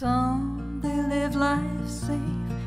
Some they live life safe,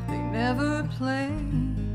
they never play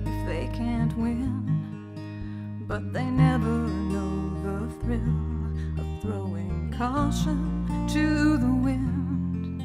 if they can't win. But they never know the thrill of throwing caution to the wind.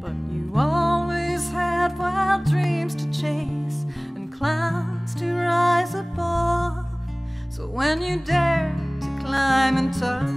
But you always had wild dreams to chase and clouds to rise above. So when you dared to climb and touch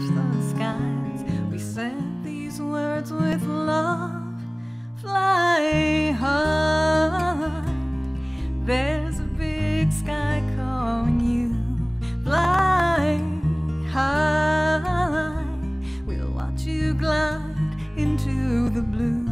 glide into the blue.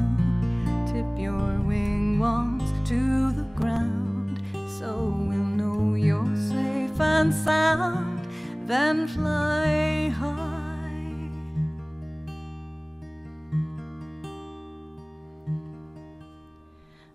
Tip your wing wands to the ground so we'll know you're safe and sound. Then fly high.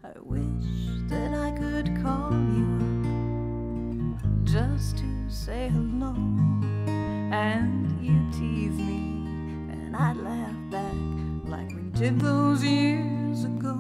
I wish that I could call you just to say hello. And you tease me, I'd laugh back like we did those years ago.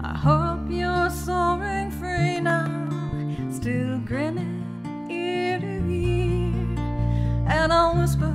I hope you're soaring free now, still grinning ear to ear. And I'll whisper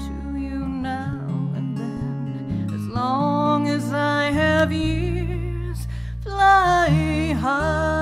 to you now and then, as long as I have years, fly high.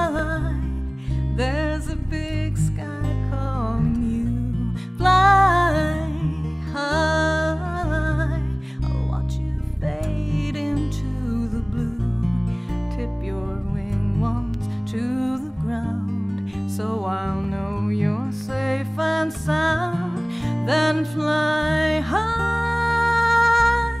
so I'll know you're safe and sound. Then fly high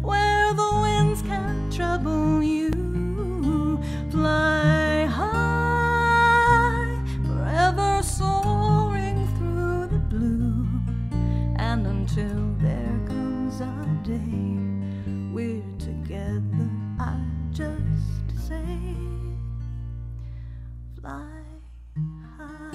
where the winds can't trouble you. Fly high, forever soaring through the blue. And until there comes a day, we're together. I just say fly. 啊。